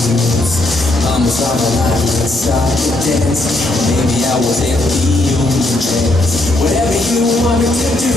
Mama's all alive, let's start to dance. Maybe I was ever the only chance. Whatever you want me to do,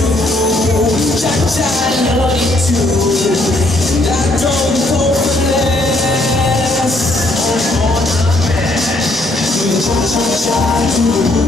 cha cha, I love you too. And I don't go for less. Do the cha, do the.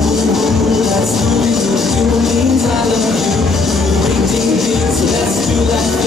Let's do it, do it, do it means I love you. Do the ring ding ding, so let's do that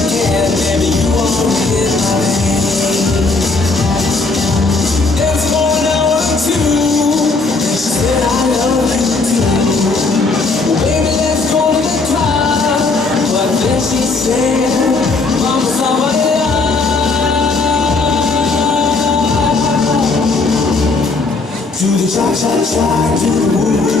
do the cha cha cha, do the woo woo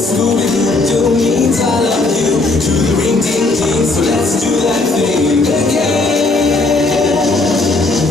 woo. Scooby Doo Doo means I love you. Do the ring ding ding, so let's do that thing again.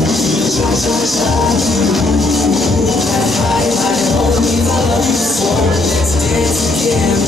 Do the cha cha cha, do the woo woo woo. That high high means I love you so. Let's dance again,